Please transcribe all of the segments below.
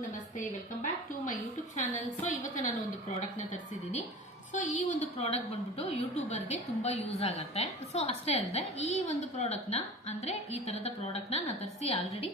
Namaste welcome back to my YouTube channel so ಇವತ್ತು ನಾನು ಒಂದು ಪ್ರಾಡಕ್ಟ್ನ ತರಿಸಿದ್ದೀನಿ. ಸೊ ಈ ಒಂದು ಪ್ರಾಡಕ್ಟ್ ಬಂದ್ಬಿಟ್ಟು ಯೂಟ್ಯೂಬರ್ಗೆ ತುಂಬ ಯೂಸ್ ಆಗುತ್ತೆ. ಸೊ ಅಷ್ಟೇ ಅಲ್ಲದೆ ಈ ಒಂದು ಪ್ರಾಡಕ್ಟ್ನ ಅಂದರೆ ಈ ಥರದ ಪ್ರಾಡಕ್ಟ್ನ ನಾನು ತರಿಸಿ ಆಲ್ರೆಡಿ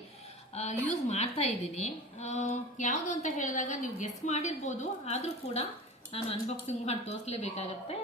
ಯೂಸ್ ಮಾಡ್ತಾ ಇದ್ದೀನಿ. ಯಾವುದು ಅಂತ ಹೇಳಿದಾಗ ನೀವು ಗೆಸ್ ಮಾಡಿರ್ಬೋದು, ಆದರೂ ಕೂಡ ನಾನು ಅನ್ಬಾಕ್ಸಿಂಗ್ ಮಾಡಿ ತೋರಿಸಲೇಬೇಕಾಗತ್ತೆ.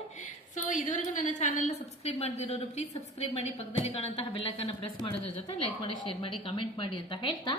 ಸೊ ಇದುವರೆಗೂ ನನ್ನ ಚಾನಲ್ನ ಸಬ್ಸ್ಕ್ರೈಬ್ ಮಾಡದಿರೋರು ಪ್ಲೀಸ್ ಸಬ್ಸ್ಕ್ರೈಬ್ ಮಾಡಿ, ಪಕ್ಕದಲ್ಲಿ ಕಾಣುವಂತಹ ಬೆಲ್ಲಕ್ಕನ್ನು ಪ್ರೆಸ್ ಮಾಡೋದ್ರ ಜೊತೆ ಲೈಕ್ ಮಾಡಿ ಶೇರ್ ಮಾಡಿ ಕಮೆಂಟ್ ಮಾಡಿ ಅಂತ ಹೇಳ್ತಾ.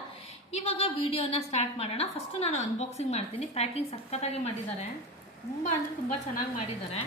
ಇವಾಗ ವಿಡಿಯೋನ ಸ್ಟಾರ್ಟ್ ಮಾಡೋಣ. ಫಸ್ಟು ನಾನು ಅನ್ಬಾಕ್ಸಿಂಗ್ ಮಾಡ್ತೀನಿ. ಪ್ಯಾಕಿಂಗ್ ಸಖತ್ತಾಗಿ ಮಾಡಿದ್ದಾರೆ. ತುಂಬ ಅಂದರೆ ತುಂಬ ಚೆನ್ನಾಗಿ ಮಾಡಿದ್ದಾರೆ.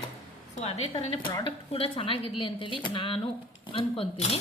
ಸೊ ಅದೇ ಥರನೇ ಪ್ರಾಡಕ್ಟ್ ಕೂಡ ಚೆನ್ನಾಗಿರಲಿ ಅಂತೇಳಿ ನಾನು ಅನ್ಕೊತೀನಿ.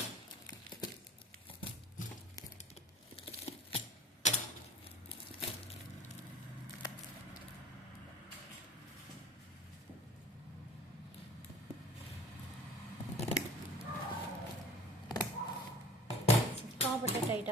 ಸಿಕ್ಕಾಪಟ್ಟೆ ಟೈಟ್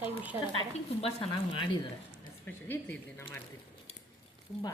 ಕೈ ಹುಷಾರ ಪ್ಯಾಕಿಂಗ್ ತುಂಬ ಚೆನ್ನಾಗಿ ಮಾಡಿದ್ದಾರೆ. ಎಸ್ಪೆಷಲಿ ಇರಲಿ ನಾ ಮಾಡ್ತೀನಿ. ತುಂಬ?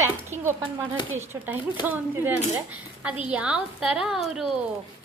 ಪ್ಯಾಕಿಂಗ್ ಓಪನ್ ಮಾಡೋಕ್ಕೆ ಎಷ್ಟು ಟೈಮ್ ತೊಗೊಂತಿದೆ ಅಂದರೆ ಅದು ಯಾವ ಥರ ಅವರು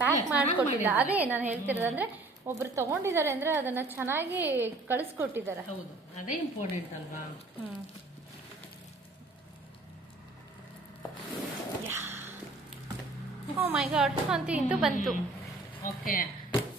ಪ್ಯಾಕ್ ಮಾಡಿಕೊಟ್ಟಿಲ್ಲ ಅದೇ ನಾನು ಹೇಳ್ತಿರೋದು ಅಂದರೆ ಒಬ್ರು ತಗೊಂಡಿದ್ದಾರೆ ಅಂದರೆ ಅದನ್ನು ಚೆನ್ನಾಗಿ ಕಳಿಸ್ಕೊಟ್ಟಿದ್ದಾರೆ. ಹೌದು ಅದೇ ಇಂಪಾರ್ಟೆಂಟ್ ಅಲ್ವಾ? ಓ ಮೈ ಗಾಡ್ ಅಂತ ಇಂತೂ ಬಂತು. ಓಕೆ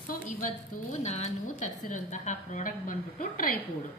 ಸೊ ಇವತ್ತು ನಾನು ತರಿಸಿರೋಂತಹ ಪ್ರಾಡಕ್ಟ್ ಬಂದ್ಬಿಟ್ಟು ಟ್ರೈಪೋಡು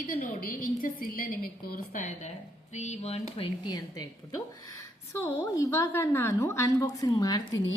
ಇದು ನೋಡಿ ಇಂಚಸ್ ಇಲ್ಲೇ ನಿಮಗೆ ತೋರಿಸ್ತಾ ಇದೆ. ತ್ರೀ ಒನ್ ಟ್ವೆಂಟಿ ಅಂತ ಹೇಳ್ಬಿಟ್ಟು. ಸೊ ಇವಾಗ ನಾನು ಅನ್ಬಾಕ್ಸಿಂಗ್ ಮಾಡ್ತೀನಿ.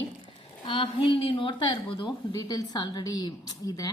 ಇಲ್ಲಿ ನೀವು ನೋಡ್ತಾ ಇರ್ಬೋದು ಡೀಟೇಲ್ಸ್ ಆಲ್ರೆಡಿ ಇದೆ.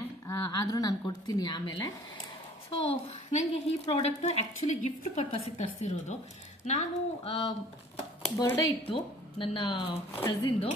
ಆದರೂ ನಾನು ಕೊಡ್ತೀನಿ ಆಮೇಲೆ. ಸೊ ನನಗೆ ಈ ಪ್ರಾಡಕ್ಟು ಆ್ಯಕ್ಚುಲಿ ಗಿಫ್ಟ್ ಪರ್ಪಸಿಗೆ ತರಿಸಿರೋದು. ನಾನು ಬರ್ಡೇ ಇತ್ತು. ನನ್ನ ಕಸಿನ್ದು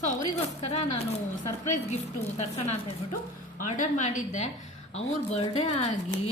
ಸೊ ಅವರಿಗೋಸ್ಕರ ನಾನು ಸರ್ಪ್ರೈಸ್ ಗಿಫ್ಟು ತರ್ಸೋಣ ಅಂತ ಹೇಳ್ಬಿಟ್ಟು ಆರ್ಡರ್ ಮಾಡಿದ್ದೆ. ಅವ್ರ ಬರ್ಡೇ ಆಗಿ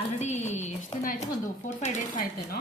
ಆಲ್ರೆಡಿ ಎಷ್ಟು ದಿನ ಆಯಿತು? ಒಂದು ಫೋರ್ ಫೈವ್ ಡೇಸ್ ಆಯ್ತೇನೋ?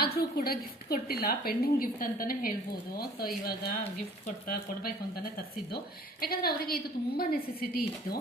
ಆದರೂ ಕೂಡ ಗಿಫ್ಟ್ ಕೊಟ್ಟಿಲ್ಲ. ಪೆಂಡಿಂಗ್ ಗಿಫ್ಟ್ ಅಂತಲೇ ಹೇಳ್ಬೋದು. ಸೊ ಇವಾಗ ಗಿಫ್ಟ್ ಕೊಟ್ಟ ಕೊಡಬೇಕು ಅಂತಲೇ ತರಿಸಿದ್ದು. ಯಾಕಂದರೆ ಅವರಿಗೆ ಇದು ತುಂಬ ನೆಸೆಸಿಟಿ ಇತ್ತು.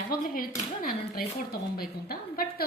ಯಾವಾಗಲೂ ಹೇಳ್ತಿದ್ರು, ನಾನು ಟ್ರೈಪೋರ್ಡ್ ತೊಗೊಬೇಕು ಅಂತ. ಬಟ್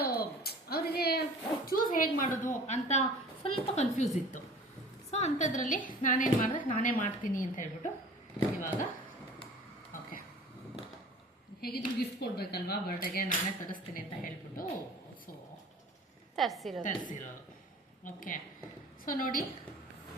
ಅವರಿಗೆ ಚೂಸ್ ಹೇಗೆ ಮಾಡೋದು ಅಂತ ಸ್ವಲ್ಪ ಕನ್ಫ್ಯೂಸ್ ಇತ್ತು. ಅಂಥದ್ರಲ್ಲಿ ನಾನೇನು ಮಾಡಿದೆ? ನಾನೇ ಮಾಡ್ತೀನಿ ಅಂತ ಹೇಳ್ಬಿಟ್ಟು ಇವಾಗ ಓಕೆ ಹೇಗಿದ್ರು ಗಿಫ್ಟ್ ಕೊಡಬೇಕಲ್ವಾ ಬರ್ಡೇಗೆ ನಾನೇ ತರಿಸ್ತೀನಿ ಅಂತ ಹೇಳ್ಬಿಟ್ಟು ಸೊ ತರಿಸಿರೋ ತರಿಸಿರೋ ಓಕೆ ಸೊ ನೋಡಿ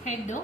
ಹೆಡ್ಡು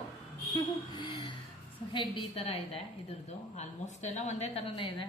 ಸೊ ಹೆಡ್ ಈ ಥರ ಇದೆ ಇದ್ರದ್ದು. ಆಲ್ಮೋಸ್ಟ್ ಎಲ್ಲ ಒಂದೇ ಥರನೇ ಇದೆ.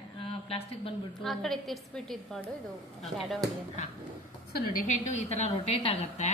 ಪ್ಲಾಸ್ಟಿಕ್ ಬಂದ್ಬಿಟ್ಟು ಆ ಕಡೆ ತಿರ್ಸ್ಬಿಟ್ಟಿದ್ ಮಾಡು ಇದು ಶ್ಯಾಡೋ ಹಾಂ. ಸೊ ನೋಡಿ ಹೆಡ್ಡು ಈ ಥರ ರೊಟೇಟ್ ಆಗುತ್ತೆ.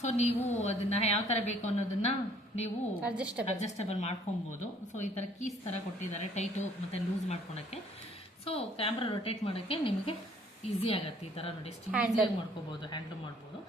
ಸೊ ನೀವು ಅದನ್ನು ಯಾವ ಥರ ಬೇಕು ಅನ್ನೋದನ್ನ ನೀವು ಅಡ್ಜಸ್ಟೇಬಲ್ ಅಡ್ಜಸ್ಟಬಲ್ ಮಾಡ್ಕೊಬೋದು. ಸೊ ಈ ಥರ ಕೀಸ್ ಥರ ಕೊಟ್ಟಿದ್ದಾರೆ ಟೈಟು ಮತ್ತು ಲೂಸ್ ಮಾಡ್ಕೊಳಕ್ಕೆ. ಸೊ ಕ್ಯಾಮ್ರಾ ರೊಟೇಟ್ ಮಾಡೋಕ್ಕೆ ನಿಮಗೆ ಈಸಿ ಆಗುತ್ತೆ ಈ ಥರ ನೋಡಿ. ಸ್ಟಿಚಿಂಗ್ ಮಾಡ್ಕೋಬೋದು ಹ್ಯಾಂಡಲ್ ಮಾಡ್ಬೋದು.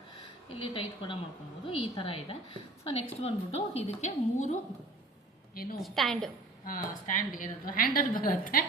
ಇಲ್ಲಿ ಟೈಟ್ ಕೂಡ ಮಾಡ್ಕೊಬೋದು ಈ ಥರ ಇದೆ. ಸೊ ನೆಕ್ಸ್ಟ್ ಬಂದ್ಬಿಟ್ಟು ಇದಕ್ಕೆ ಮೂರು ಏನು? ಸ್ಟ್ಯಾಂಡ್ ಸ್ಟ್ಯಾಂಡ್ ಇರೋದು ಹ್ಯಾಂಡಲ್ ಬರುತ್ತೆ.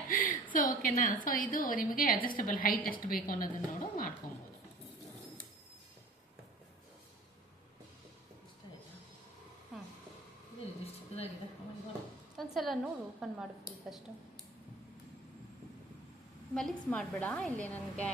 ಸೊ ಓಕೆನಾ ಸೊ ಇದು ನಿಮಗೆ ಅಡ್ಜಸ್ಟಬಲ್ ಹೈಟ್ ಎಷ್ಟು ಬೇಕು ಅನ್ನೋದನ್ನ ನೋಡು. ಒಂದ್ಸಲ ನೋಡು ಓಪನ್ ಮಾಡು ಫುಲ್ ಫಸ್ಟು ಮಲಿಕ್ಸ್ ಮಾಡಬೇಡ ಇಲ್ಲಿ ನನಗೆ.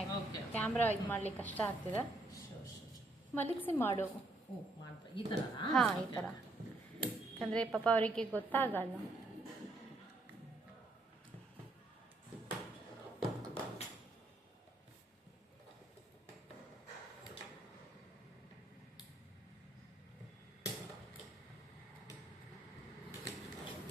ಕ್ಯಾಮ್ರಾ ಇದು ಮಾಡ್ಲಿಕ್ಕೆ ಕಷ್ಟ ಆಗ್ತಿದೆ. ಮಲಿಕ್ಸಿ ಮಾಡು. ಹಾ ಈ ಥರ ಯಾಕಂದರೆ ಪಾಪ ಅವರಿಗೆ ಗೊತ್ತಾಗಲ್ಲ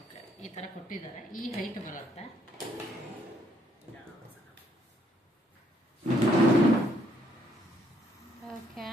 Okay, ಈ ಥರ ಕೊಟ್ಟಿದ್ದಾರೆ. ಈ ಹೈಟ್ ಬರುತ್ತೆ. ಓಕೆ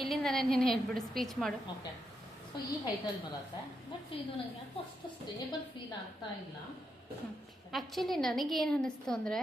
ಇಲ್ಲಿಂದನೇ ನೀನು ಹೇಳ್ಬಿಡು ಸ್ಪೀಚ್ ಮಾಡು. ಓಕೆ ಸೊ ಈ ಹೈಟಲ್ಲಿ ಬರುತ್ತೆ. ಬಟ್ ಇದು ನನಗೆ ಯಾಕೋ ಅಷ್ಟು ಸ್ಟೇಬಲ್ ಫೀಲ್ ಆಗ್ತಾ ಇಲ್ಲ. ಆ್ಯಕ್ಚುಲಿ ನನಗೇನು ಅನ್ನಿಸ್ತು ಅಂದರೆ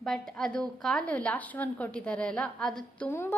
ಬಟ್ ಅದು ಕಾಲು ಲಾಸ್ಟ್ ಒನ್ ಕೊಟ್ಟಿದ್ದಾರೆ ಅಲ್ಲ ಅದು ತುಂಬ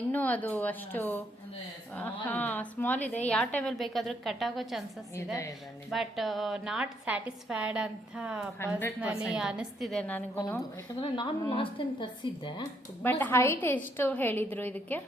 ಇನ್ನೂ ಅದು ಅಷ್ಟು ಹಾಂ ಸ್ಮಾಲ್ ಇದೆ. ಯಾವ ಟೈಮಲ್ಲಿ ಬೇಕಾದರೂ ಕಟ್ ಆಗೋ ಚಾನ್ಸಸ್ ಇದೆ. ಬಟ್ ನಾಟ್ ಸ್ಯಾಟಿಸ್ಫೈಡ್ ಅಂತ 100% ಪರ್ಸ್ನಲಿ ಅನಿಸ್ತಿದೆ ನನಗೂ ಯಾಕಂದರೆ ನಾನು ಲಾಸ್ಟ್ ಟೈಮ್ ತರಿಸಿದ್ದೆ. ಬಟ್ ಹೈಟ್ ಎಷ್ಟು ಹೇಳಿದ್ರು ಇದಕ್ಕೆ?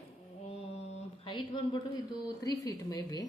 ಹೈಟ್ ಬಂದ್ಬಿಟ್ಟು ಇದು three feet maybe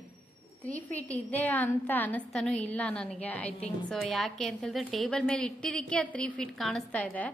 three feet ಇದೆ ಅಂತ ಅನಿಸ್ತಾನೂ ಇಲ್ಲ ನನಗೆ ಐ ಥಿಂಕ್ ಸೊ ಯಾಕೆ ಅಂತ ಹೇಳಿದ್ರೆ ಟೇಬಲ್ ಮೇಲೆ ಇಟ್ಟಿದ್ದಕ್ಕೆ ತ್ರೀ ಫೀಟ್ ಕಾಣಿಸ್ತಾ ಇದೆ.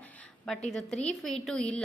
ಬಟ್ ಇದು ತ್ರೀ ಫೀಟು ಇಲ್ಲ.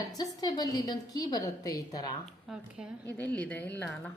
ಅಡ್ಜಸ್ಟೇಬಲ್ ಇಲ್ಲೊಂದು ಕೀ ಬರುತ್ತೆ ಈ ಥರ ಓಕೆ ಇದೆಲ್ಲಿದೆ? ಇಲ್ಲ ಅಲ್ಲ.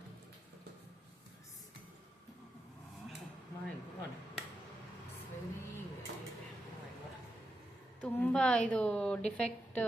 ತುಂಬ ಇದು ಡಿಫೆಕ್ಟ್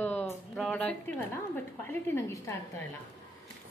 ಪ್ರಾಡಕ್ಟ್ ಇವಲ್ಲ ಬಟ್ ಕ್ವಾಲಿಟಿ ನಂಗೆ ಇಷ್ಟ ಆಗ್ತಾ ಇಲ್ಲ.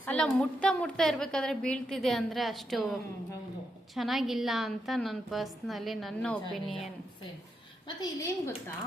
ಅಲ್ಲ ಮುಟ್ತಾ ಮುಟ್ತಾ ಇರಬೇಕಾದ್ರೆ ಬೀಳ್ತಿದೆ ಅಂದರೆ ಅಷ್ಟು ಚೆನ್ನಾಗಿಲ್ಲ ಅಂತ ನನ್ನ ಪರ್ಸ್ನಲಿ ನನ್ನ ಒಪಿನಿಯನ್. ಮತ್ತೆ ಇದೇನು ಗೊತ್ತಾ?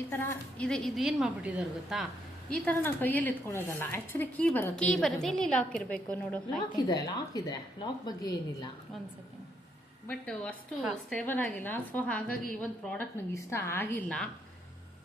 ಈ ತರ ಇದೆ ಇದೇನು ಮಾಡ್ಬಿಟ್ಟಿದ್ದಾರೆ ಗೊತ್ತಾ? ಈ ತರ ನಾವು ಕೈಯಲ್ಲಿ ಇಟ್ಕೊಳ್ಳೋದಲ್ಲ ಆಕ್ಚುಲಿ ಕೀ ಬರುತ್ತೆ ಕೀ ಬರುತ್ತೆ. ಇಲ್ಲಿ ಲಾಕ್ ಇರಬೇಕು ನೋಡು. ಲಾಕ್ ಇದೆ ಲಾಕ್ ಇದೆ. ಲಾಕ್ ಬಗ್ಗೆ ಏನಿಲ್ಲ. ಒಂದು ಸೆಕೆಂಡ್ ಬಟ್ ಅಷ್ಟು ಸ್ಟೇಬಲ್ ಆಗಿಲ್ಲ. ಸೊ ಹಾಗಾಗಿ ಈ ಒಂದು ಪ್ರಾಡಕ್ಟ್ ನಂಗೆ ಇಷ್ಟ ಆಗಿಲ್ಲ.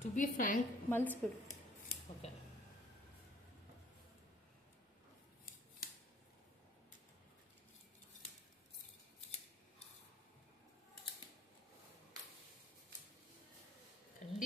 ಟು ಬಿ ಫ್ರ್ಯಾಂಕ್ ಮಲ್ಸ್ಬಿಡು. ಓಕೆ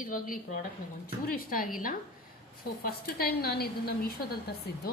ಖಂಡಿತವಾಗ್ಲೂ ಈ ಪ್ರಾಡಕ್ಟ್ ನಂಗೆ ಒಂಚೂರು ಇಷ್ಟ ಆಗಿಲ್ಲ. ಸೊ ಫಸ್ಟ್ ಟೈಮ್ ನಾನು ಇದನ್ನ ಮೀಶೋದಲ್ಲಿ ತರಿಸಿದ್ದು.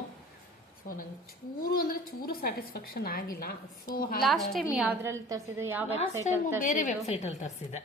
ಸೊ ನಂಗೆ ಚೂರು ಅಂದರೆ ಚೂರು ಸ್ಯಾಟಿಸ್ಫ್ಯಾಕ್ಷನ್ ಆಗಿಲ್ಲ. ಸೊ ಲಾಸ್ಟ್ ಟೈಮ್ ಯಾವ್ದ್ರಲ್ಲಿ ತರಿಸಿದೆ ಯಾವ ವೆಬ್ಸೈಟ್ ಬೇರೆ ವೆಬ್ಸೈಟಲ್ಲಿ ತರಿಸಿದೆ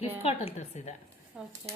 ಫ್ಲಿಪ್ಕಾರ್ಟಲ್ಲಿ ತರಿಸಿದೆ ಓಕೆ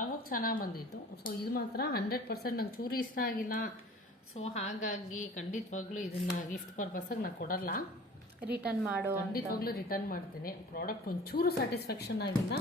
ಆವಾಗ ಚೆನ್ನಾಗಿ ಬಂದಿತ್ತು. ಸೊ ಇದು ಮಾತ್ರ ಹಂಡ್ರೆಡ್ ಪರ್ಸೆಂಟ್ ನಂಗೆ ಚೂರು ಇಷ್ಟ ಆಗಿಲ್ಲ. ಸೊ ಹಾಗಾಗಿ ಖಂಡಿತವಾಗ್ಲೂ ಇದನ್ನ ಗಿಫ್ಟ್ ಪರ್ಪಸ್ಗೆ ನಾನು ಕೊಡಲ್ಲ. ರಿಟರ್ನ್ ಮಾಡೋ ಖಂಡಿತವಾಗ್ಲೂ ರಿಟರ್ನ್ ಮಾಡ್ತೀನಿ. ಪ್ರಾಡಕ್ಟ್ ಒಂಚೂರು ಸ್ಯಾಟಿಸ್ಫ್ಯಾಕ್ಷನ್ ಆಗಿಲ್ಲ.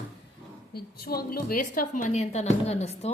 ನಿಜವಾಗ್ಲೂ ವೇಸ್ಟ್ ಆಫ್ ಮನಿ ಅಂತ ನನಗೆ ಅನ್ನಿಸ್ತು.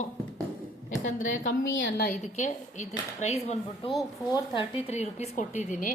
ಯಾಕಂದರೆ ಕಮ್ಮಿ ಅಲ್ಲ ಇದಕ್ಕೆ. ಇದಕ್ಕೆ ಪ್ರೈಸ್ ಬಂದ್ಬಿಟ್ಟು ಫೋರ್ ತರ್ಟಿ ತ್ರೀ ರುಪೀಸ್ ಕೊಟ್ಟಿದ್ದೀನಿ.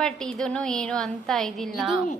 ಬಟ್ ಇದನ್ನು ಏನು ಅಂತ ಇದಿಲ್ಲ. ಇದು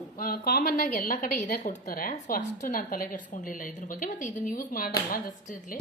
ಕಾಮನ್ ಆಗಿ ಎಲ್ಲ ಕಡೆ ಇದೇ ಕೊಡ್ತಾರೆ. ಸೊ ಅಷ್ಟು ನಾನು ತಲೆ ಕೆಡ್ಸ್ಕೊಂಡಿಲ್ಲ ಇದ್ರ ಬಗ್ಗೆ. ಮತ್ತೆ ಇದನ್ನ ಯೂಸ್ ಮಾಡಲ್ಲ ಜಸ್ಟ್ ಇರಲಿ.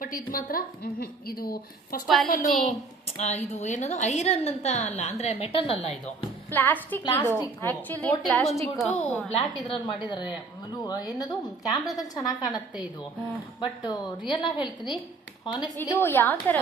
ಬಟ್ ಇದು ಮಾತ್ರ ಇದು ಫಸ್ಟ್ ಇದು ಏನದು? ಐರನ್ ಅಂತ ಅಲ್ಲ. ಅಂದರೆ ಮೆಟಲ್ ಅಲ್ಲ ಇದು. Plastic plastic actually plastic. Black ಇದ್ರಲ್ಲಿ ಮಾಡಿದ್ದಾರೆ. ಏನದು? ಕ್ಯಾಮ್ರಾದಲ್ಲಿ ಚೆನ್ನಾಗಿ ಕಾಣುತ್ತೆ ಇದು. ಬಟ್ ರಿಯಲ್ ಆಗಿ ಹೇಳ್ತೀನಿ ಇದು ಯಾವ ತರ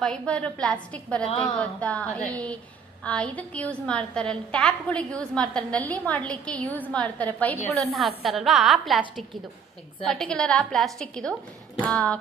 ಫೈಬರ್ ಪ್ಲಾಸ್ಟಿಕ್ ಬರುತ್ತೆ ಗೊತ್ತಾ? ಈ ಇದಕ್ಕೆ ಯೂಸ್ ಮಾಡ್ತಾರೆ ಟ್ಯಾಪ್ಗಳಿಗೆ ಯೂಸ್ ಮಾಡ್ತಾರೆ ನಲ್ಲಿ ಮಾಡಲಿಕ್ಕೆ ಯೂಸ್ ಮಾಡ್ತಾರೆ ಪೈಪ್ಗಳನ್ನು ಹಾಕ್ತಾರಲ್ವ? ಆ ಪ್ಲಾಸ್ಟಿಕ್ ಇದು. ಪರ್ಟಿಕ್ಯುಲರ್ ಆ ಪ್ಲಾಸ್ಟಿಕ್ ಇದು.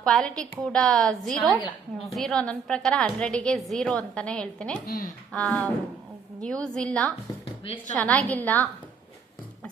ಕ್ವಾಲಿಟಿ ಕೂಡ ಝೀರೋ ಝೀರೋ ನನ್ನ ಪ್ರಕಾರ ಹಂಡ್ರೆಡಿಗೆ ಝೀರೋ ಅಂತಾನೆ ಹೇಳ್ತೀನಿ. ಯೂಸ್ ಇಲ್ಲ. ಚೆನ್ನಾಗಿಲ್ಲ.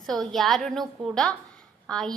ಸೊ ಯಾರೂ ಕೂಡ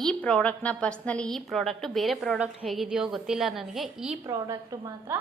ಈ ಪ್ರಾಡಕ್ಟ್ನ ಪರ್ಸ್ನಲಿ ಈ ಪ್ರಾಡಕ್ಟು ಬೇರೆ ಪ್ರಾಡಕ್ಟ್ ಹೇಗಿದೆಯೋ ಗೊತ್ತಿಲ್ಲ ನನಗೆ. ಈ ಪ್ರಾಡಕ್ಟು ಮಾತ್ರ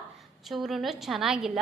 ಚೂರು ಚೆನ್ನಾಗಿಲ್ಲ.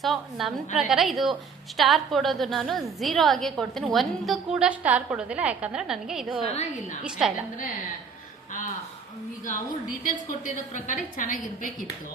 ಸೊ ನನ್ನ ಪ್ರಕಾರ ಇದು ಸ್ಟಾರ್ ಕೊಡೋದು ನಾನು ಝೀರೋ ಆಗಿ ಕೊಡ್ತೀನಿ. ಒಂದು ಕೂಡ ಸ್ಟಾರ್ ಕೊಡೋದಿಲ್ಲ ಯಾಕಂದ್ರೆ ನನಗೆ ಇದು ಇಷ್ಟ ಇಲ್ಲ. ಈಗ ಅವ್ರು ಡೀಟೇಲ್ಸ್ ಕೊಟ್ಟಿರೋ ಪ್ರಕಾರ ಚೆನ್ನಾಗಿರ್ಬೇಕಿತ್ತು.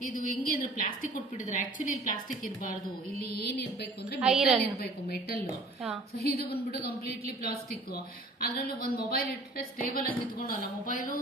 ಇದು ಹೆಂಗೆ ಅಂದ್ರೆ ಪ್ಲಾಸ್ಟಿಕ್ ಕೊಟ್ಬಿಟ್ಟಿದ್ರೆ ಆಕ್ಚುಲಿ ಇಲ್ಲಿ ಪ್ಲಾಸ್ಟಿಕ್ ಇರಬಾರ್ದು. ಇಲ್ಲಿ ಏನ್ ಇರ್ಬೇಕು ಅಂದ್ರೆ ಮೆಟಲ್ ಇರ್ಬೇಕು ಮೆಟಲ್ ಸೊ ಇದು ಬಂದ್ಬಿಟ್ಟು ಕಂಪ್ಲೀಟ್ಲಿ ಪ್ಲಾಸ್ಟಿಕ್ ಅದ್ರಲ್ಲೂ ಒಂದ್ ಮೊಬೈಲ್ ಇಟ್ಟರೆ ಸ್ಟೇಬಲ್ ಆಗಿ ನಿಂತ್ಕೊಂಡಲ್ಲ ಮೊಬೈಲು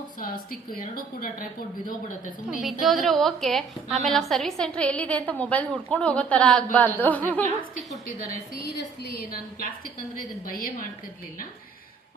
ಸ್ಟಿಕ್ ಎರಡೂ ಕೂಡ ಟ್ರೈಪೋರ್ಡ್ ಬಿದೋಗ್ಬಿಡುತ್ತೆ ಸುಮ್ಮನೆ ಬಿದ್ದೋದ್ರೆ ಓಕೆ ಆಮೇಲೆ ನಾವು ಸರ್ವಿಸ್ ಸೆಂಟರ್ ಎಲ್ಲಿದೆ ಅಂತ ಮೊಬೈಲ್ ಹುಡ್ಕೊಂಡು ಹೋಗೋ ತರ ಆಗ್ಬಾರ್ದು. ಪ್ಲಾಸ್ಟಿಕ್ ಕೊಟ್ಟಿದ್ದಾರೆ. ಸೀರಿಯಸ್ಲಿ ನಾನು ಪ್ಲಾಸ್ಟಿಕ್ ಅಂದ್ರೆ ಇದನ್ನ ಭಯ ಮಾಡ್ತಿರ್ಲಿಲ್ಲ.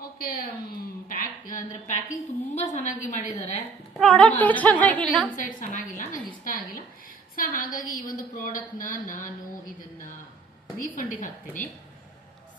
ಓಕೆ ಪ್ಯಾಕ್ ಅಂದ್ರೆ ಪ್ಯಾಕಿಂಗ್ ತುಂಬಾ ಚೆನ್ನಾಗಿ ಮಾಡಿದ್ದಾರೆ. ಪ್ರಾಡಕ್ಟ್ ಚೆನ್ನಾಗಿಲ್ಲ? ಇನ್ಸೈಡ್ ಚೆನ್ನಾಗಿಲ್ಲ ನನಗೆ ಇಷ್ಟ ಆಗಿಲ್ಲ. ಸೊ ಹಾಗಾಗಿ ಈ ಒಂದು ಪ್ರಾಡಕ್ಟ್ನ ನಾನು ಇದನ್ನ ರೀಫಂಡಿಗೆ ಹಾಕ್ತೀನಿ.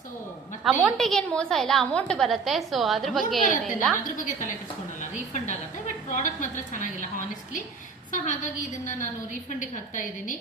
ಸೊ ಅಮೌಂಟ್ ಅಮೌಂಟಿಗೆ ಏನು ಮೋಸ ಇಲ್ಲ ಅಮೌಂಟ್ ಬರುತ್ತೆ ಸೊ ಅದ್ರ ಬಗ್ಗೆ ಏನಿಲ್ಲ. ಅದ್ರ ಬಗ್ಗೆ ತಲೆ ಕೆಡಿಸ್ಕೊಂಡಲ್ಲ ರೀಫಂಡ್ ಆಗುತ್ತೆ ಬಟ್ ಪ್ರಾಡಕ್ಟ್ ಮಾತ್ರ ಚೆನ್ನಾಗಿಲ್ಲ ಹಾನೆಸ್ಟ್ಲಿ ಸೊ ಹಾಗಾಗಿ ಇದನ್ನ ನಾನು ರೀಫಂಡಿಗೆ ಹಾಕ್ತಾ ಇದ್ದೀನಿ.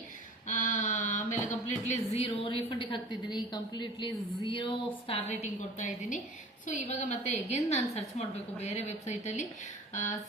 ಆಮೇಲೆ ಕಂಪ್ಲೀಟ್ಲಿ ಝೀರೋ ರೀಫಂಡಿಗೆ ಹಾಕ್ತಿದ್ದೀನಿ ಕಂಪ್ಲೀಟ್ಲಿ ಝೀರೋ ಸ್ಟಾರ್ ರೇಟಿಂಗ್ ಕೊಡ್ತಾ ಇದ್ದೀನಿ. ಸೊ ಇವಾಗ ಮತ್ತೆ ಎಗೇನ್ ನಾನು ಸರ್ಚ್ ಮಾಡಬೇಕು ಬೇರೆ ವೆಬ್ಸೈಟಲ್ಲಿ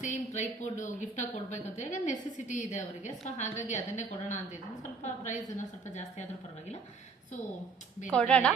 ಸೇಮ್ ಟ್ರೈಪೋಡ್ ಗಿಫ್ಟಾಗಿ ಕೊಡಬೇಕಂತ ಈಗ ನೆಸೆಸಿಟಿ ಇದೆ ಅವರಿಗೆ. ಸೊ ಹಾಗಾಗಿ ಅದನ್ನೇ ಕೊಡೋಣ ಅಂತಿದ್ದೀನಿ ಸ್ವಲ್ಪ ಪ್ರೈಸ್ ಇನ್ನೂ ಸ್ವಲ್ಪ ಜಾಸ್ತಿ ಆದರೂ ಪರವಾಗಿಲ್ಲ. ಕೊಡೋಣ.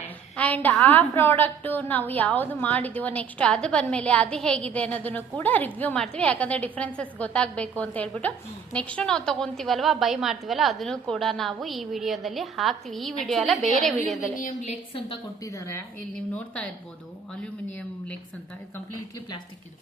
ಆ್ಯಂಡ್ ಆ ಪ್ರಾಡಕ್ಟು ನಾವು ಯಾವುದು ಮಾಡಿದ್ದೀವೋ ನೆಕ್ಸ್ಟ್ ಅದು ಬಂದಮೇಲೆ ಅದು ಹೇಗಿದೆ ಅನ್ನೋದನ್ನು ಕೂಡ ರಿವ್ಯೂ ಮಾಡ್ತೀವಿ. ಯಾಕಂದರೆ ಡಿಫ್ರೆನ್ಸಸ್ ಗೊತ್ತಾಗಬೇಕು ಅಂತ ಹೇಳ್ಬಿಟ್ಟು ನೆಕ್ಸ್ಟ್ ನಾವು ತೊಗೊತೀವಲ್ವ ಬೈ ಮಾಡ್ತೀವಲ್ಲ ಅದನ್ನು ಕೂಡ ನಾವು ಈ ವಿಡಿಯೋದಲ್ಲಿ ಹಾಕ್ತೀವಿ. ಈ ವಿಡಿಯೋ ಎಲ್ಲ ಬೇರೆ ವಿಡಿಯೋದಲ್ಲಿ. ಅಲ್ಯೂಮಿನಿಯಂ ಲೆಗ್ಸ್ ಅಂತ ಕೊಟ್ಟಿದ್ದಾರೆ. ಇಲ್ಲಿ ನೀವು ನೋಡ್ತಾ ಇರ್ಬೋದು ಅಲ್ಯೂಮಿನಿಯಂ ಲೆಗ್ಸ್ ಅಂತ. ಇದು ಕಂಪ್ಲೀಟ್ಲಿ ಪ್ಲಾಸ್ಟಿಕ್ ಇದು.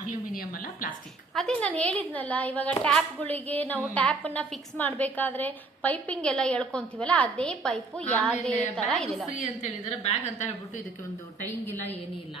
ಅಲ್ಯೂಮಿನಿಯಂ ಅಲ್ಲ ಪ್ಲಾಸ್ಟಿಕ್. ಅದೇ ನಾನು ಹೇಳಿದ್ನಲ್ಲ ಇವಾಗ ಟ್ಯಾಪ್ಗಳಿಗೆ ನಾವು ಟ್ಯಾಪ್ ಅನ್ನ ಫಿಕ್ಸ್ ಮಾಡಬೇಕಾದ್ರೆ ಪೈಪಿಂಗ್ ಎಲ್ಲ ಎಳ್ಕೊಂತೀವಲ್ಲ ಅದೇ ಪೈಪು ಯಾವುದೇ ತರ ಇಲ್ಲ. ಫ್ರೀ ಅಂತ ಹೇಳಿದ್ರೆ ಬ್ಯಾಗ್ ಅಂತ ಹೇಳ್ಬಿಟ್ಟು ಇದಕ್ಕೆ ಒಂದು ಟೈಂಗ್ ಇಲ್ಲ ಏನೂ ಇಲ್ಲ.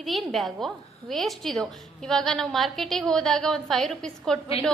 ಇದೇನ್ ಬ್ಯಾಗು? ವೇಸ್ಟ್ ಇದು. ಇವಾಗ ನಾವು ಮಾರ್ಕೆಟಿಗೆ ಹೋದಾಗ ಒಂದು ಫೈವ್ ರುಪೀಸ್ ಕೊಟ್ಬಿಟ್ಟು?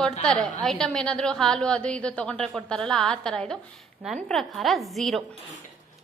ಕೊಡ್ತಾರೆ ಐಟಮ್ ಏನಾದರೂ ಹಾಲು ಅದು ಇದು ತಗೊಂಡ್ರೆ ಕೊಡ್ತಾರಲ್ಲ ಆ ಥರ ಇದು. ನನ್ನ ಪ್ರಕಾರ ಝೀರೋ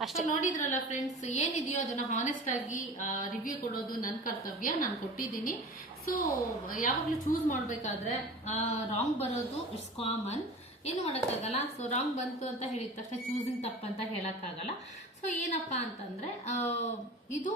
ಅಷ್ಟೇ ನೋಡಿದ್ರಲ್ಲ ಫ್ರೆಂಡ್ಸ್ ಏನಿದೆಯೋ ಅದನ್ನು ಹಾನೆಸ್ಟ್ ಆಗಿ ರಿವ್ಯೂ ಕೊಡೋದು ನನ್ನ ಕರ್ತವ್ಯ, ನಾನು ಕೊಟ್ಟಿದ್ದೀನಿ. ಸೊ ಯಾವಾಗಲೂ ಚೂಸ್ ಮಾಡಬೇಕಾದ್ರೆ ರಾಂಗ್ ಬರೋದು ಇಟ್ಸ್ ಕಾಮನ್ ಏನು ಮಾಡೋಕ್ಕಾಗಲ್ಲ? ಸೊ ರಾಂಗ್ ಬಂತು ಅಂತ ಹೇಳಿದ ತಕ್ಷಣ ಚೂಸಿಂಗ್ ತಪ್ಪಂತ ಹೇಳೋಕ್ಕಾಗಲ್ಲ. ಸೊ ಏನಪ್ಪ ಅಂತಂದರೆ ಇದು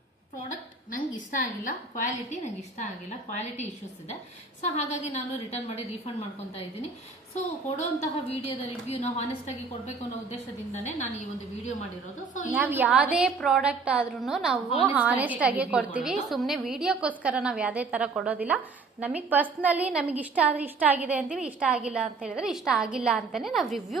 ಪ್ರಾಡಕ್ಟ್ ನಂಗೆ ಇಷ್ಟ ಆಗಿಲ್ಲ. ಕ್ವಾಲಿಟಿ ನಂಗೆ ಇಷ್ಟ ಆಗಿಲ್ಲ. ಕ್ವಾಲಿಟಿ ಇಶ್ಯೂಸ್ ಇದೆ. ಸೊ ಹಾಗಾಗಿ ನಾನು ರಿಟರ್ನ್ ಮಾಡಿ ರೀಫಂಡ್ ಮಾಡ್ಕೊತಾ ಇದ್ದೀನಿ. ಸೊ ಕೊಡುವಂತಹ ವಿಡಿಯೋದ ರಿವ್ಯೂನ ಹಾನೆಸ್ಟ್ ಆಗಿ ಕೊಡಬೇಕು ಅನ್ನೋ ಉದ್ದೇಶದಿಂದನೇ ನಾನು ಈ ಒಂದು ವಿಡಿಯೋ ಮಾಡಿರೋದು. ಸೊ ನಾವು ಯಾವುದೇ ಪ್ರಾಡಕ್ಟ್ ಆದ್ರೂ ನಾವು ಆನೆಸ್ಟ್ ಆಗಿ ಹಾನೆಸ್ಟ್ ಆಗಿ ಕೊಡ್ತೀವಿ. ಸುಮ್ಮನೆ ವಿಡಿಯೋಕ್ಕೋಸ್ಕರ ನಾವು ಯಾವುದೇ ತರ ಕೊಡೋದಿಲ್ಲ. ನಮಗೆ ಪರ್ಸ್ನಲಿ ನಮಗೆ ಇಷ್ಟ ಆದರೆ ಇಷ್ಟ ಆಗಿದೆ ಅಂತೀವಿ, ಇಷ್ಟ ಆಗಿಲ್ಲ ಅಂತ ಹೇಳಿದ್ರೆ ಇಷ್ಟ ಆಗಿಲ್ಲ ಅಂತಲೇ ನಾವು ರಿವ್ಯೂ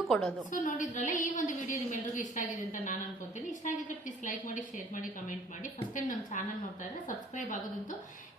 ಕೊಡೋದು. ಸೊ ನೋಡಿದ್ರಲ್ಲ, ಈ ಒಂದು ವಿಡಿಯೋ ನಿಮ್ಮೆಲ್ಲರಿಗೂ ಇಷ್ಟ ಆಗಿದೆ ಅಂತ ನಾನು ಅನ್ಕೊಂತೀನಿ. ಇಷ್ಟ ಆಗಿದ್ರೆ ಪ್ಲೀಸ್ ಲೈಕ್ ಮಾಡಿ ಶೇರ್ ಮಾಡಿ ಕಮೆಂಟ್ ಮಾಡಿ. ಫಸ್ಟ್ ಟೈಮ್ ನಮ್ಮ ಚಾನಲ್ ನೋಡ್ತಾ ಇದ್ರೆ ಸಬ್ಸ್ಕ್ರೈಬ್ ಆಗೋದಂತೂ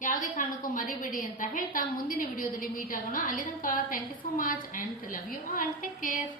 ಯಾವುದೇ ಕಾರಣಕ್ಕೂ ಮರಿಬೇಡಿ ಅಂತ ಹೇಳ್ತಾ ಮುಂದಿನ ವಿಡಿಯೋದಲ್ಲಿ ಮೀಟ್ ಆಗೋಣ. ಅಲ್ಲಿ ತನಕ thank you so much and love you all take care